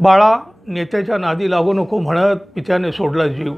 बाळा नेत्याच्या नादी लागू नको म्हणत पित्याने सोडला जीव.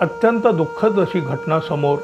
अत्यंत दुःखद अशी घटना समोर.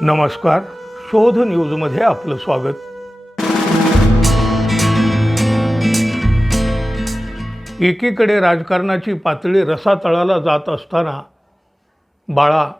नमस्कार. शोध न्यूजमध्ये आपलं स्वागत. एकीकडे राजकारणाची पातळी रसातळाला जात असताना बाळा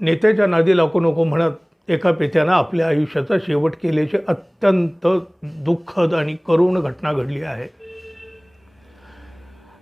नेत्याच्या नादी लागू नको म्हणत एका पित्यानं आपल्या आयुष्याचा शेवट केल्याची अत्यंत दुःखद आणि करुण घटना घडली आहे.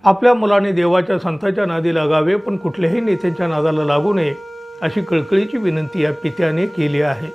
आपल्या मुलाने देवाच्या संताच्या नादी लागावे पण कुठल्याही नेत्यांच्या नादाला लागू नये अशी कळकळीची विनंती या पित्याने केली आहे.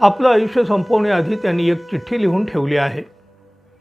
आपलं आयुष्य संपवण्याआधी त्यांनी एक चिठ्ठी लिहून ठेवली आहे.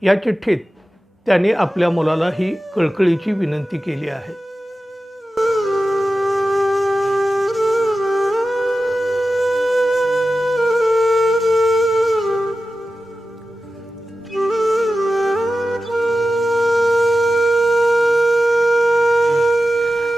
या चिठ्ठीत त्याने आपल्या मुलाला ही कळकळीची विनंती केली आहे.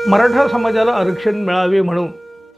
मराठा समाजाला आरक्षण मिळावे म्हणून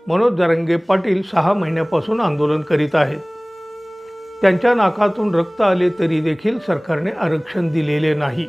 मनोज जरंगे पाटील सहा महिन्यापासून आंदोलन करीत आहेत. त्यांच्या नाकातून रक्त आले तरी देखील सरकारने आरक्षण दिलेले नाही.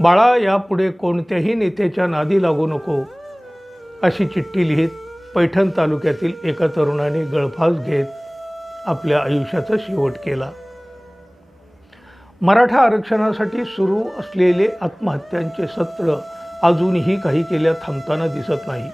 बाळा यापुढे कोणत्याही नेत्याच्या नादी लागू नको अशी चिठ्ठी लिहित पैठण तालुक्यातील एका तरुणाने गळफास घेत आपल्या आयुष्याचा शेवट केला. मराठा आरक्षणासाठी सुरू असलेले आत्महत्यांचे सत्र अजूनही काही केल्या थांबताना दिसत नाही.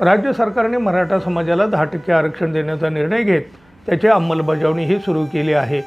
राज्य सरकारने मराठा समाजाला दहा टक्के आरक्षण देण्याचा निर्णय घेत त्याची अंमलबजावणीही सुरू केली आहे.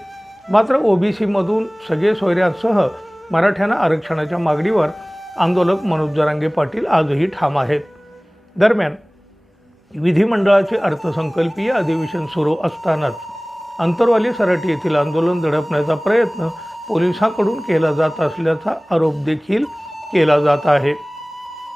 मात्र ओबीसीमधून सगळे सोयऱ्यांसह मराठ्यांना आरक्षणाच्या मागणीवर आंदोलक मनोज जरांगे पाटील आजही ठाम आहेत. दरम्यान विधिमंडळाचे अर्थसंकल्पीय अधिवेशन सुरू असतानाच अंतरवाली सराटी येथील आंदोलन दडपण्याचा प्रयत्न पोलिसांकडून केला जात असल्याचा आरोप देखील केला जात आहे.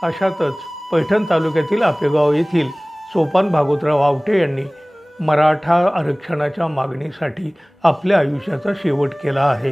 अशातच पैठण तालुक्यातील आपेगाव येथील सोपान भागवतराव आवटे यांनी मराठा आरक्षणाच्या मागणीसाठी आपल्या आयुष्याचा शेवट केला आहे.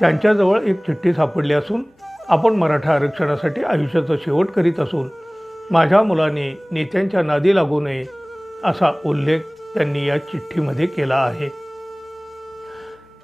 त्यांच्याजवळ एक चिठ्ठी सापडली असून आपण मराठा आरक्षणासाठी आयुष्याचा शेवट करीत असून माझ्या मुलाने नेत्यांच्या नादी लागू नये असा उल्लेख त्यांनी या चिठ्ठीमध्ये केला आहे.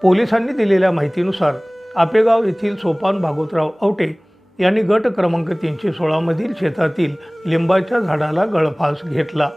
पोलिसांनी दिलेल्या माहितीनुसार आपेगाव येथील सोपान भागवतराव आवटे यांनी गट क्रमांक तीनशे सोळामधील शेतातील लिंबाच्या झाडाला गळफास घेतला.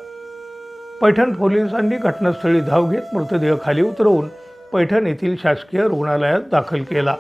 पैठण पोलिसांनी घटनास्थळी धाव घेत मृतदेह खाली उतरवून पैठण येथील शासकीय रुग्णालयात दाखल केला.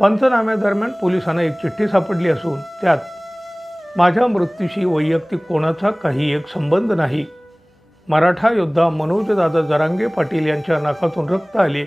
पंचनाम्यादरम्यान पोलिसांना एक चिठ्ठी सापडली असून त्यात माझ्या मृत्यूशी वैयक्तिक कोणाचा काही एक संबंध नाही. मराठा योद्धा मनोजदादा जरांगे पाटील यांच्या नाकातून रक्त आले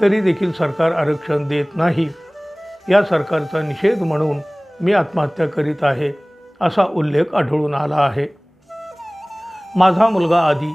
तरी देखील सरकार आरक्षण देत नाही. या सरकारचा निषेध म्हणून मी आत्महत्या करीत आहे असा उल्लेख आढळून आला आहे. माझा मुलगा आधी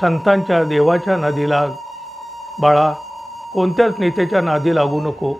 संतांच्या देवाच्या नादीला बाळा कोणत्याच नेत्याच्या नादी लागू नको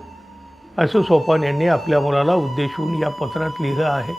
असं सोपान यांनी आपल्या मुलाला उद्देशून या पत्रात लिहिलं आहे.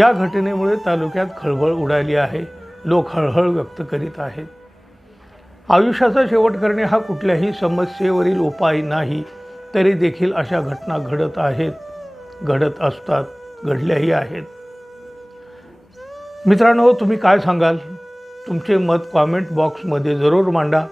या घटनेमुळे तालुक्यात खळबळ उडाली आहे लोक हळहळ व्यक्त करीत आहेत. आयुष्याचा शेवट करणे हा कुठल्याही समस्येवरील उपाय नाही. तरी देखील अशा घटना घडत आहेत. घडत असतात. घडल्याही आहेत. मित्रांनो तुम्ही काय सांगाल? तुमचे मत कॉमेंट बॉक्समध्ये जरूर मांडा.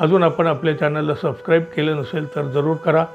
अजून आपण आपल्या चॅनलला सबस्क्राईब केलं नसेल तर जरूर करा.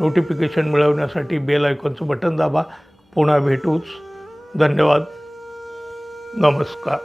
नोटिफिकेशन मिळवण्यासाठी बेल आयकॉनचं बटन दाबा. पुन्हा भेटूच. धन्यवाद. नमस्कार.